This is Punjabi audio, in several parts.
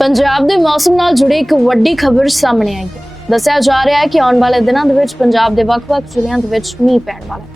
ਪੰਜਾਬ ਦੇ ਮੌਸਮ ਨਾਲ ਜੁੜੀ ਇੱਕ ਵੱਡੀ ਖਬਰ ਸਾਹਮਣੇ ਆਈ ਹੈ। ਦੱਸਿਆ ਜਾ ਰਿਹਾ ਹੈ ਕਿ ਆਉਣ ਵਾਲੇ ਦਿਨਾਂ ਦੇ ਵਿੱਚ ਪੰਜਾਬ ਦੇ ਵੱਖ-ਵੱਖ ਜ਼ਿਲ੍ਹਿਆਂ ਦੇ ਵਿੱਚ ਮੀਂਹ ਪੈਣ ਵਾਲਾ ਹੈ।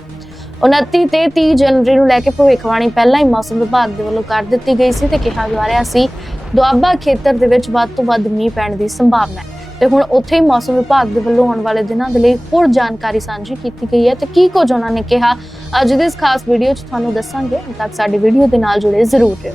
29 ਤੇ 30 ਜਨਵਰੀ ਨੂੰ ਲੈ ਕੇ ਭਵਿੱਖਬਾਣੀ ਪਹਿਲਾਂ ਹੀ ਮੌਸਮ ਵਿਭਾਗ ਦੇ ਵੱਲੋਂ ਕਰ ਦਿੱਤੀ ਗਈ ਸੀ ਤੇ ਕਿਹਾ ਜਾ ਰਿਹਾ ਸੀ, ਦੁਆਬਾ ਖੇਤਰ ਦੇ ਵਿੱਚ ਵੱਧ ਤੋਂ ਵੱਧ ਮੀਂਹ ਪੈਣ ਦੀ ਸੰਭਾਵਨਾ ਹੈ। ਤੇ ਹੁਣ ਉੱਥੇ ਹੀ ਮੌਸਮ ਵਿਭਾਗ ਦੇ ਵੱਲੋਂ ਆਉਣ ਵਾਲੇ ਦਿਨਾਂ ਦੇ ਲਈ ਹੋਰ ਜਾਣਕਾਰੀ ਸਾਂਝੀ ਕੀਤੀ ਗਈ ਹੈ ਤੇ ਕੀ ਕੁਝ ਉਹਨਾਂ ਨੇ ਕਿਹਾ, ਅੱਜ ਦੇ ਇਸ ਖਾਸ ਵੀਡੀਓ 'ਚ ਤੁਹਾਨੂੰ ਦੱਸਾਂਗੇ। ਅੰਤ ਤੱਕ ਸਾਡੀ ਵੀਡੀਓ ਦੇ ਨਾਲ ਜੁੜੇ ਜ਼ਰੂਰ ਰਹੋ।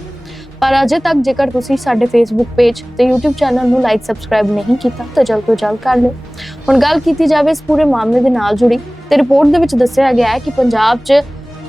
ਪਰ ਅਜੇ ਤੱਕ ਜੇਕਰ ਤੁਸੀਂ ਸਾਡੇ ਫੇਸਬੁੱਕ ਪੇਜ ਤੇ YouTube ਚੈਨਲ ਨੂੰ ਲਾਈਕ ਸਬਸਕ੍ਰਾਈਬ ਨਹੀਂ ਕੀਤਾ, ਤਾਂ ਜਲਦ ਤੋਂ ਜਲਦ ਕਰ ਲਓ। ਹੁਣ ਗੱਲ ਕੀਤੀ ਜਾਵੇ ਇਸ ਪੂਰੇ ਮਾਮਲੇ ਦੇ ਨਾਲ ਜੁੜੀ, ਤੇ ਰਿਪੋਰਟ ਦੇ ਵਿੱਚ ਦੱਸਿਆ ਗਿਆ ਹੈ ਕਿ ਪੰਜਾਬ 'ਚ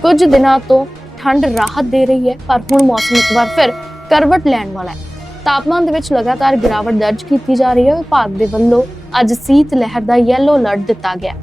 ਕੁਝ ਦਿਨਾਂ ਤੋਂ ਠੰਡ ਰਾਹਤ ਦੇ ਰਹੀ ਹੈ, ਪਰ ਹੁਣ ਮੌਸਮ ਇੱਕ ਵਾਰ ਫਿਰ ਕਰਵਟ ਲੈਣ ਵਾਲਾ ਹੈ। ਤਾਪਮਾਨ ਦੇ ਵਿੱਚ ਲਗਾਤਾਰ ਗਿਰਾਵਟ ਦਰਜ ਕੀਤੀ ਜਾ ਰਹੀ ਹੈ, ਵਿਭਾਗ ਦੇ ਵੱਲੋਂ ਅੱਜ ਸੀਤ ਲਹਿਰ ਦਾ ਯੈਲੋ ਅਲਰਟ ਦਿੱਤਾ ਗਿਆ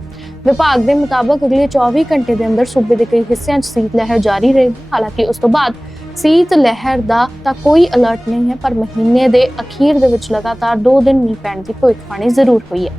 ਵਿਭਾਗ ਦੇ ਮੁਤਾਬਕ ਅਗਲੇ 24 ਘੰਟੇ ਦੇ ਅੰਦਰ ਸੂਬੇ ਦੇ ਕਈ ਹਿੱਸਿਆਂ 'ਚ ਸੀਤ ਲਹਿਰ ਜਾਰੀ ਰਹੇਗੀ। ਹਾਲਾਂਕਿ ਉਸ ਤੋਂ ਬਾਅਦ ਸੀਤ ਲਹਿਰ ਦਾ ਤਾਂ ਕੋਈ ਅਲਰਟ ਨਹੀਂ ਹੈ, ਪਰ ਮਹੀਨੇ ਦੇ ਅਖੀਰ ਦੇ ਵਿੱਚ ਲਗਾਤਾਰ 2 ਦਿਨ ਮੀਂਹ ਪੈਣ ਦੀ ਭਵਿੱਖਬਾਣੀ ਜ਼ਰੂਰ ਹੋਈ ਹੈ।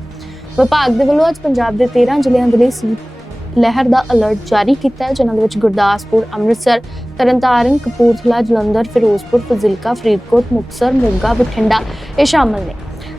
ਵਿਭਾਗ ਦੇ ਵੱਲੋਂ ਅੱਜ ਪੰਜਾਬ ਦੇ 13 ਜ਼ਿਲ੍ਹਿਆਂ ਦੇ ਲਈ ਸੀਤ ਲਹਿਰ ਦਾ ਅਲਰਟ ਜਾਰੀ ਕੀਤਾ ਹੈ, ਜਿਨ੍ਹਾਂ ਦੇ ਵਿੱਚ ਗੁਰਦਾਸਪੁਰ, ਅੰਮ੍ਰਿਤਸਰ, ਤਰਨਤਾਰਨ, ਕਪੂਰਥਲਾ, ਜਲੰਧਰ, ਫਿਰੋਜ਼ਪੁਰ, ਫਜ਼ਿਲਕਾ, ਫਰੀਦਕੋਟ, ਮੁਕਤਸਰ, ਮੋਗਾ, ਬਠਿੰਡਾ ਇਹ ਸ਼ਾਮਲ ਨੇ।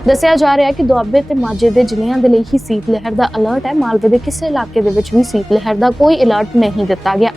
ਦੱਸਿਆ ਜਾ ਰਿਹਾ ਹੈ ਕਿ ਦੁਆਬੇ ਤੇ ਮਾਝੇ ਦੇ ਜ਼ਿਲ੍ਹਿਆਂ ਦੇ ਲਈ ਹੀ ਸੀਤ ਲਹਿਰ ਦਾ ਅਲਰਟ ਹੈ। ਮਾਲਵੇ ਦੇ ਕਿਸੇ ਇਲਾਕੇ ਦੇ ਵਿੱਚ ਵੀ ਸੀਤ ਲਹਿਰ ਦਾ ਕੋਈ ਅਲਰਟ ਨਹੀਂ ਦਿੱਤਾ ਗਿਆ।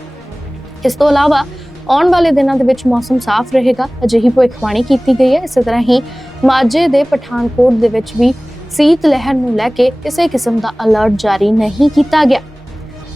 ਇਸ ਤੋਂ ਇਲਾਵਾ ਆਉਣ ਵਾਲੇ ਦਿਨਾਂ ਦੇ ਵਿੱਚ ਮੌਸਮ ਸਾਫ਼ ਰਹੇਗਾ। ਅਜਿਹੀ ਭਵਿੱਖਬਾਣੀ ਕੀਤੀ ਗਈ ਹੈ। ਇਸੇ ਤਰ੍ਹਾਂ ਹੀ ਮਾਝੇ ਦੇ ਪਠਾਨਕੋਟ ਦੇ ਵਿੱਚ ਵੀ ਸੀਤ ਲਹਿਰ ਨੂੰ ਲੈ ਕੇ ਕਿਸੇ ਕਿਸਮ ਦਾ ਅਲਰਟ ਜਾਰੀ ਨਹੀਂ ਕੀਤਾ ਗਿਆ।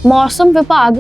ਮੌਸਮ ਵਿਭਾਗ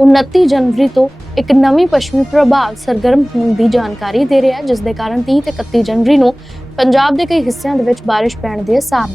29 ਜਨਵਰੀ ਤੋਂ ਇੱਕ ਨਵੀਂ ਪੱਛਮੀ ਪ੍ਰਭਾਵ ਸਰਗਰਮ ਹੋਣ ਦੀ ਜਾਣਕਾਰੀ ਦੇ ਰਿਹਾ ਹੈ ਜਿਸ ਦੇ ਕਾਰਨ 30 ਤੇ 31 ਜਨਵਰੀ ਨੂੰ ਪੰਜਾਬ ਦੇ ਕਈ ਹਿੱਸਿਆਂ ਦੇ ਵਿੱਚ ਬਾਰਿਸ਼ ਪੈਣ ਦੇ ਆਸਾਰ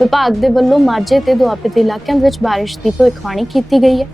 ਵਿਭਾਗ ਦੇ ਵੱਲੋਂ ਮਾਝੇ ਤੇ ਦੁਆਬੇ ਦੇ ਇਲਾਕਿਆਂ ਦੇ ਵਿੱਚ ਬਾਰਿਸ਼ ਦੀ ਭਵਿੱਖਬਾਣੀ ਕੀਤੀ ਗਈ ਹੈ।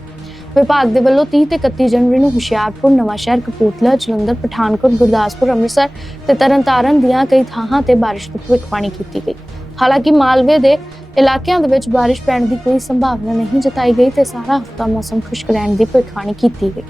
ਵਿਭਾਗ ਦੇ ਵੱਲੋਂ 30 ਤੇ 31 ਜਨਵਰੀ ਨੂੰ ਹੁਸ਼ਿਆਰਪੁਰ ਨਵਾਂਸ਼ਹਿਰ ਕਪੂਰਥਲਾ, ਜਲੰਧਰ, ਪਠਾਨਕੋਟ, ਗੁਰਦਾਸਪੁਰ, ਅੰਮ੍ਰਿਤਸਰ ਤੇ ਤਰਨਤਾਰਨ ਦੀਆਂ ਕਈ ਥਾਵਾਂ ਤੇ ਬਾਰਿਸ਼ ਦੀ ਭਵਿੱਖਬਾਣੀ ਕੀਤੀ ਗਈ। ਹਾਲਾਂਕਿ ਮਾਲਵੇ ਦੇ ਇਲਾਕਿਆਂ ਦੇ ਵਿੱਚ ਬਾਰਿਸ਼ ਪੈਣ ਦੀ ਕੋਈ ਸੰਭਾਵਨਾ ਨਹੀਂ ਜਤਾਈ ਗਈ ਤੇ ਸਾਰਾ ਹਫ਼ਤਾ ਮੌਸਮ ਖੁਸ਼ਕ ਰਹਿਣ ਦੀ ਭਵਿੱਖਬਾਣੀ ਕੀਤੀ ਗਈ।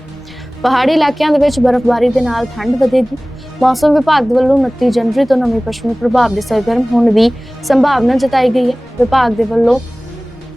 ਪਹਾੜੀ ਇਲਾਕਿਆਂ ਦੇ ਵਿੱਚ ਬਰਫ਼ਬਾਰੀ ਦੇ ਨਾਲ ਠੰਡ ਵਧੇਗੀ। ਮੌਸਮ ਵਿਭਾਗ ਵੱਲੋਂ 29 ਜਨਵਰੀ ਤੋਂ ਨਵੀਂ ਪੱਛਮੀ ਪ੍ਰਭਾਵ ਦੇ ਸਰਗਰਮ ਹੋਣ ਦੀ ਸੰਭਾਵਨਾ ਜਤਾਈ ਗਈ ਹੈ। ਵਿਭਾਗ ਦੇ ਵੱਲੋਂ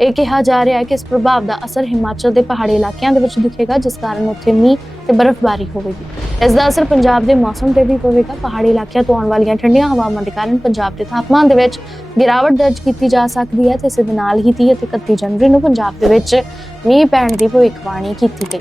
ਇਹ ਕਿਹਾ ਜਾ ਰਿਹਾ ਹੈ ਕਿ ਇਸ ਪ੍ਰਭਾਵ ਦਾ ਅਸਰ ਹਿਮਾਚਲ ਦੇ ਪਹਾੜੀ ਇਲਾਕਿਆਂ ਦੇ ਵਿੱਚ ਦਿਖੇਗਾ, ਜਿਸ ਕਾਰਨ ਉੱਥੇ ਮੀਂਹ ਤੇ ਬਰਫ਼ਬਾਰੀ ਹੋਵੇਗੀ। ਇਸ ਦਾ ਅਸਰ ਪੰਜਾਬ ਦੇ ਮੌਸਮ ਤੇ ਵੀ ਪਵੇਗਾ। ਪਹਾੜੀ ਇਲਾਕਿਆਂ ਤੋਂ ਆਉਣ ਵਾਲੀਆਂ ਠੰਡੀਆਂ ਹਵਾਵਾਂ ਦੇ ਕਾਰਨ ਪੰਜਾਬ ਦੇ ਤਾਪਮਾਨ ਦੇ ਵਿੱਚ ਗਿਰਾਵਟ ਦਰਜ ਕੀਤੀ ਜਾ ਸਕਦੀ ਹੈ ਤੇ ਇਸ ਦੇ ਨਾਲ ਹੀ 30 ਅਤੇ 31 ਜਨਵਰੀ ਨੂੰ ਪੰਜਾਬ ਦੇ ਵਿੱਚ ਮੀਂਹ ਪੈਣ ਦੀ ਭਵਿੱਖਬਾਣੀ ਕੀਤੀ ਗਈ।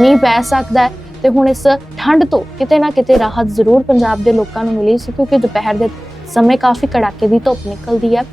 ਮੀਂਹ ਪੈ ਸਕਦਾ ਹੈ ਤੇ ਹੁਣ ਇਸ ਠੰਡ ਤੋਂ ਕਿਤੇ ਨਾ ਕਿਤੇ ਰਾਹਤ ਜ਼ਰੂਰ ਪੰਜਾਬ ਦੇ ਲੋਕਾਂ ਨੂੰ ਮਿਲੀ ਸੀ ਕਿਉਂਕਿ ਦੁਪਹਿਰ ਦੇ ਸਮੇਂ ਕਾਫੀ ਕੜਾਕੇ ਦੀ ਧੁੱਪ ਨਿਕਲਦੀ ਹੈ।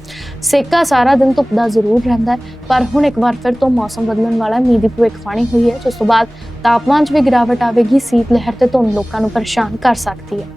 ਸੇਕਾ ਸਾਰਾ ਦਿਨ ਧੁੱਪ ਦਾ ਜ਼ਰੂਰ ਰਹਿੰਦਾ ਹੈ, ਪਰ ਹੁਣ ਇੱਕ ਵਾਰ ਫਿਰ ਤੋਂ ਮੌਸਮ ਬਦਲਣ ਵਾਲਾ ਮੀਂਹ ਦੀ ਭਵਿੱਖਬਾਣੀ ਹੋਈ ਹੈ, ਜਿਸ ਤੋਂ ਬਾਅਦ ਤਾਪਮਾਨ 'ਚ ਵੀ ਗਿਰਾਵਟ ਆਵੇਗੀ, ਸੀਤ ਲਹਿਰ ਤੇ ਧੁੰਦ ਲੋਕਾਂ ਨੂੰ ਪਰੇਸ਼ਾਨ ਕਰ ਸਕਦੀ ਹੈ।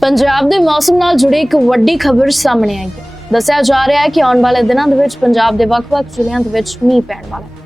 ਪੰਜਾਬ ਦੇ ਮੌਸਮ ਨਾਲ ਜੁੜੀ ਇੱਕ ਵੱਡੀ ਖਬਰ ਸਾਹਮਣੇ ਆਈ ਹੈ। ਦੱਸਿਆ ਜਾ ਰਿਹਾ ਹੈ ਕਿ ਆਉਣ ਵਾਲੇ ਦਿਨਾਂ ਦੇ ਵਿੱਚ ਪੰਜਾਬ ਦੇ ਵੱਖ-ਵੱਖ ਜ਼ਿਲ੍ਹਿਆਂ ਦੇ ਵਿੱਚ ਮੀਂਹ ਪੈਣ ਵਾਲਾ ਹੈ।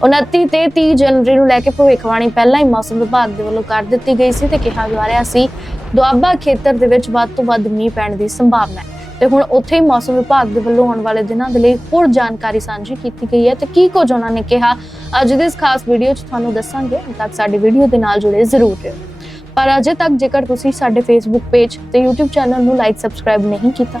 29 ਤੇ 30 ਜਨਵਰੀ ਨੂੰ ਲੈ ਕੇ ਭਵਿੱਖਬਾਣੀ ਪਹਿਲਾਂ ਹੀ ਮੌਸਮ ਵਿਭਾਗ ਦੇ ਵੱਲੋਂ ਕਰ ਦਿੱਤੀ ਗਈ ਸੀ ਤੇ ਕਿਹਾ ਜਾ ਰਿਹਾ ਸੀ, ਦੁਆਬਾ ਖੇਤਰ ਦੇ ਵਿੱਚ ਵੱਧ ਤੋਂ ਵੱਧ ਮੀਂਹ ਪੈਣ ਦੀ ਸੰਭਾਵਨਾ ਹੈ। ਤੇ ਹੁਣ ਉੱਥੇ ਹੀ ਮੌਸਮ ਵਿਭਾਗ ਦੇ ਵੱਲੋਂ ਆਉਣ ਵਾਲੇ ਦਿਨਾਂ ਦੇ ਲਈ ਹੋਰ ਜਾਣਕਾਰੀ ਸਾਂਝੀ ਕੀਤੀ ਗਈ ਹੈ ਤੇ ਕੀ ਕੁਝ ਉਹਨਾਂ ਨੇ ਕਿਹਾ, ਅੱਜ ਦੇ ਇਸ ਖਾਸ ਵੀਡੀਓ 'ਚ ਤੁਹਾਨੂੰ ਦੱਸਾਂਗੇ ਅੰਤ ਤੱਕ ਸਾਡੀ ਵੀਡੀਓ ਦੇ ਨਾਲ ਜੁੜੇ ਜ਼ਰੂਰ ਰਹੋ। ਪਰ ਅਜੇ ਤੱਕ ਜੇਕਰ ਤੁਸੀਂ ਸਾਡੇ ਫੇਸਬੁੱਕ ਪੇਜ ਤੇ YouTube ਚੈਨਲ ਨੂੰ ਲਾਈਕ ਸਬਸਕ੍ਰਾਈਬ ਨਹੀਂ ਕੀਤਾ,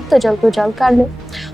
ਤਾਂ ਜਲਦ ਤੋਂ ਜਲਦ ਕਰ ਲਓ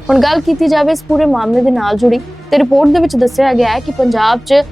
ਹੁਣ ਗੱਲ ਕੀਤੀ ਜਾਵੇ ਇਸ ਪੂਰੇ ਮਾਮਲੇ ਦੇ ਨਾਲ ਜੁੜੀ, ਤੇ ਰਿਪੋਰਟ ਦੇ ਵਿੱਚ ਦੱਸਿਆ ਗਿਆ ਹੈ ਕਿ ਪੰਜਾਬ 'ਚ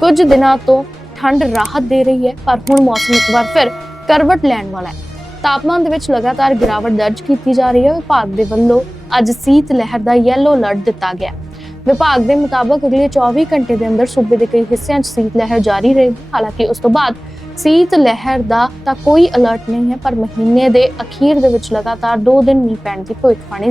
ਕੁਝ ਦਿਨਾਂ ਤੋਂ ਠੰਡ ਰਾਹਤ ਦੇ ਰਹੀ ਹੈ, ਪਰ ਹੁਣ ਮੌਸਮ ਇੱਕ ਵਾਰ ਫਿਰ ਕਰਵਟ ਲੈਣ ਵਾਲਾ ਹੈ ਤਾਪਮਾਨ ਦੇ ਵਿੱਚ ਲਗਾਤਾਰ ਗਿਰਾਵਟ ਦਰਜ ਕੀਤੀ ਜਾ ਰਹੀ ਹੈ, ਵਿਭਾਗ ਦੇ ਵੱਲੋਂ ਅੱਜ ਸੀਤ ਲਹਿਰ ਦਾ ਯੈਲੋ ਅਲਰਟ ਦਿੱਤਾ ਗਿਆ ਹੈ। ਵਿਭਾਗ ਦੇ ਮੁਤਾਬਕ ਅਗਲੇ 24 ਘੰਟੇ ਦੇ ਅੰਦਰ ਸੂਬੇ ਦੇ ਕਈ ਹਿੱਸਿਆਂ 'ਚ ਸੀਤ ਲਹਿਰ ਜਾਰੀ ਰਹੇਗੀ। ਹਾਲਾਂਕਿ ਉਸ ਤੋਂ ਬਾਅਦ ਸੀਤ ਲਹਿਰ ਦਾ ਤਾਂ ਕੋਈ ਅਲਰਟ ਨਹੀਂ ਹੈ, ਪਰ ਮਹੀਨੇ ਦੇ ਅਖੀਰ ਦੇ ਵਿੱਚ ਲਗਾਤਾਰ 2 ਦਿਨ ਮੀਂਹ ਪੈਣ ਦੀ ਭਵਿੱਖਬਾਣੀ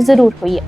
ਜ਼ਰੂਰ ਹੋਈ ਹੈ।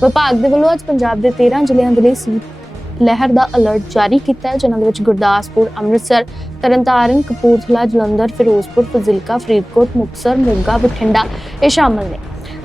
ਵਿਭਾਗ ਦੇ ਵੱਲੋਂ ਅੱਜ ਪੰਜਾਬ ਦੇ 13 ਜ਼ਿਲ੍ਹਿਆਂ ਦੇ ਲਈ ਸੀਤ ਲਹਿਰ ਦਾ ਅਲਰਟ ਜਾਰੀ ਕੀਤਾ ਹੈ, ਜਿਨ੍ਹਾਂ ਦੇ ਵਿੱਚ ਗੁਰਦਾਸਪੁਰ, ਅੰਮ੍ਰਿਤਸਰ, ਤਰਨਤਾਰਨ, ਕਪੂਰਥਲਾ, ਜਲੰਧਰ, ਫਿਰੋਜ਼ਪੁਰ, ਫਜ਼ਿਲਕਾ, ਫਰੀਦਕੋਟ, ਮੁਕਤਸਰ, ਮੋਗਾ, ਬਠਿੰਡਾ ਇਹ ਸ਼ਾਮਲ ਨੇ।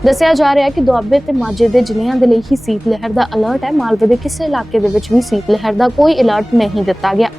ਦੱਸਿਆ ਜਾ ਰਿਹਾ ਹੈ ਕਿ ਦੁਆਬੇ ਤੇ ਮਾਝੇ ਦੇ ਜ਼ਿਲ੍ਹਿਆਂ ਦੇ ਲਈ ਹੀ ਸੀਤ ਲਹਿਰ ਦਾ ਅਲਰਟ ਹੈ। ਮਾਲਵੇ ਦੇ ਕਿਸੇ ਇਲਾਕੇ ਦੇ ਵਿੱਚ ਵੀ ਸੀਤ ਲਹਿਰ ਦਾ ਕੋਈ ਅਲਰਟ ਨਹੀਂ ਦਿੱਤਾ ਗਿਆ।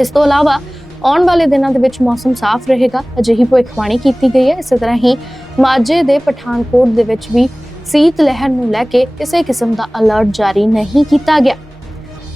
ਇਸ ਤੋਂ ਇਲਾਵਾ ਆਉਣ ਵਾਲੇ ਦਿਨਾਂ ਦੇ ਵਿੱਚ ਮੌਸਮ ਸਾਫ਼ ਰਹੇਗਾ। ਅਜਿਹੀ ਭਵਿੱਖਬਾਣੀ ਕੀਤੀ ਗਈ ਹੈ। ਇਸੇ ਤਰ੍ਹਾਂ ਹੀ ਮਾਝੇ ਦੇ ਪਠਾਨਕੋਟ ਦੇ ਵਿੱਚ ਵੀ ਸੀਤ ਲਹਿਰ ਨੂੰ ਲੈ ਕੇ ਕਿਸੇ ਕਿਸਮ ਦਾ ਅਲਰਟ ਜਾਰੀ ਨਹੀਂ ਕੀਤਾ ਗਿਆ।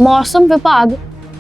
ਮੌਸਮ ਵਿਭਾਗ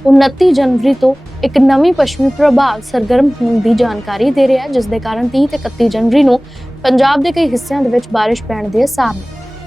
29 ਜਨਵਰੀ ਤੋਂ ਇੱਕ ਨਵੀਂ ਪੱਛਮੀ ਪ੍ਰਭਾਵ ਸਰਗਰਮ ਹੋਣ ਦੀ ਜਾਣਕਾਰੀ ਦੇ ਰਿਹਾ ਜਿਸ ਦੇ ਕਾਰਨ 30 ਤੇ 31 ਜਨਵਰੀ ਨੂੰ ਪੰਜਾਬ ਦੇ ਕਈ ਹਿੱਸਿਆਂ ਦੇ ਵਿੱਚ ਬਾਰਿਸ਼ ਪੈਣ ਦੇ ਆਸਾਰ ਨੇ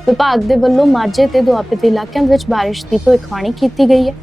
ਵਿਭਾਗ ਦੇ ਵੱਲੋਂ ਮਾਝੇ ਤੇ ਦੁਆਬੇ ਦੇ ਇਲਾਕਿਆਂ ਵਿੱਚ ਬਾਰਿਸ਼ ਦੀ ਭਵਿੱਖਬਾਣੀ ਕੀਤੀ ਗਈ ਹੈ।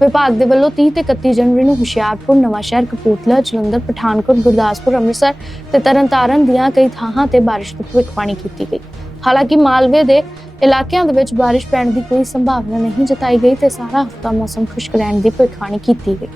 ਵਿਭਾਗ ਦੇ ਵੱਲੋਂ 30 ਤੇ 31 ਜਨਵਰੀ ਨੂੰ ਹੁਸ਼ਿਆਰਪੁਰ ਨਵਾਂਸ਼ਹਿਰ ਕਪੂਰਥਲਾ, ਜਲੰਧਰ, ਪਠਾਨਕੋਟ, ਗੁਰਦਾਸਪੁਰ, ਅੰਮ੍ਰਿਤਸਰ ਤੇ ਤਰਨਤਾਰਨ ਦੀਆਂ ਕਈ ਥਾਵਾਂ ਤੇ ਬਾਰਿਸ਼ ਦੀ ਭਵਿੱਖਬਾਣੀ ਕੀਤੀ ਗਈ। ਹਾਲਾਂਕਿ ਮਾਲਵੇ ਦੇ ਇਲਾਕਿਆਂ ਦੇ ਵਿੱਚ ਬਾਰਿਸ਼ ਪੈਣ ਦੀ ਕੋਈ ਸੰਭਾਵਨਾ ਨਹੀਂ ਜਤਾਈ ਗਈ ਤੇ ਸਾਰਾ ਹਫ਼ਤਾ ਮੌਸਮ ਖੁਸ਼ਕ ਰਹਿਣ ਦੀ ਭਵਿੱਖਬਾਣੀ ਕੀਤੀ ਗਈ।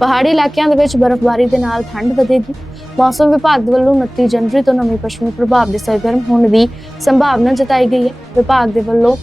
ਪਹਾੜੀ ਇਲਾਕਿਆਂ ਦੇ ਵਿੱਚ ਬਰਫ਼ਬਾਰੀ ਦੇ ਨਾਲ ਠੰਡ ਵਧੇਗੀ। ਮੌਸਮ ਵਿਭਾਗ ਵੱਲੋਂ 29 ਜਨਵਰੀ ਤੋਂ ਨਵੇਂ ਪੱਛਮੀ ਪ੍ਰਭਾਵ ਦੇ ਸਰਗਰਮ ਹੋਣ ਦੀ ਸੰਭਾਵਨਾ ਜਤਾਈ ਗਈ ਹੈ। ਵਿਭਾਗ ਦੇ ਵੱਲੋਂ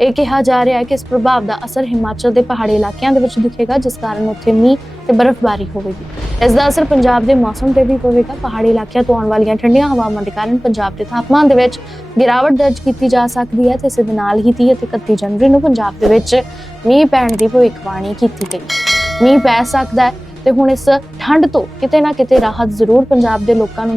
ਇਹ ਕਿਹਾ ਜਾ ਰਿਹਾ ਹੈ ਕਿ ਇਸ ਪ੍ਰਭਾਵ ਦਾ ਅਸਰ ਹਿਮਾਚਲ ਦੇ ਪਹਾੜੀ ਇਲਾਕਿਆਂ ਦੇ ਵਿੱਚ ਦਿਖੇਗਾ, ਜਿਸ ਕਾਰਨ ਉੱਥੇ ਮੀਂਹ ਤੇ ਬਰਫ਼ਬਾਰੀ ਹੋਵੇਗੀ। ਇਸ ਦਾ ਅਸਰ ਪੰਜਾਬ ਦੇ ਮੌਸਮ ਤੇ ਵੀ ਪਵੇਗਾ। ਪਹਾੜੀ ਇਲਾਕਿਆਂ ਤੋਂ ਆਉਣ ਵਾਲੀਆਂ ਠੰਡੀਆਂ ਹਵਾਵਾਂ ਦੇ ਕਾਰਨ ਪੰਜਾਬ ਦੇ ਤਾਪਮਾਨ ਦੇ ਵਿੱਚ ਗਿਰਾਵਟ ਦਰਜ ਕੀਤੀ ਜਾ ਸਕਦੀ ਹੈ ਤੇ ਇਸ ਦੇ ਨਾਲ ਹੀ 30 ਅਤੇ 31 ਜਨਵਰੀ ਨੂੰ ਪੰਜਾਬ ਦੇ ਵਿੱਚ ਮੀਂਹ ਪੈਣ ਦੀ ਭਵਿੱਖਬਾਣੀ ਕੀਤੀ ਗਈ। ਮੀਂਹ ਪੈ ਸਕਦਾ ਹੈ ਤੇ ਹੁਣ ਇਸ ਠੰਡ ਤੋਂ ਕਿਤੇ ਨਾ ਕਿਤੇ ਰਾਹਤ ਜ਼ਰੂਰ ਪੰਜਾਬ ਦੇ ਲੋਕਾਂ ਨੂੰ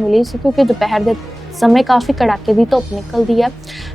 ਮਿਲੀ ਸੀ, ਕਿਉਂਕਿ ਦੁਪਹਿਰ ਦੇ ਸਮੇਂ ਕਾਫੀ ਕੜਾਕੇ ਦੀ ਧੁੱਪ ਨਿਕਲਦੀ ਹੈ।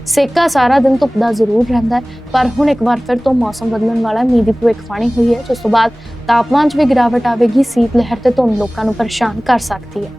ਸੇਕਾ ਸਾਰਾ ਦਿਨ ਧੁੱਪ ਦਾ ਜ਼ਰੂਰ ਰਹਿੰਦਾ ਹੈ, ਪਰ ਹੁਣ ਇੱਕ ਵਾਰ ਫਿਰ ਤੋਂ ਮੌਸਮ ਬਦਲਣ ਵਾਲਾ ਮੀਂਹ ਦੀ ਭਵਿੱਖਬਾਣੀ ਹੋਈ ਹੈ, ਜਿਸ ਤੋਂ ਬਾਅਦ ਤਾਪਮਾਨ 'ਚ ਵੀ ਗਿਰਾਵਟ ਆਵੇਗੀ, ਸੀਤ ਲਹਿਰ ਤੇ ਧੁੰਦ ਲੋਕਾਂ ਨੂੰ ਪਰੇਸ਼ਾਨ ਕਰ ਸਕਦੀ ਹੈ।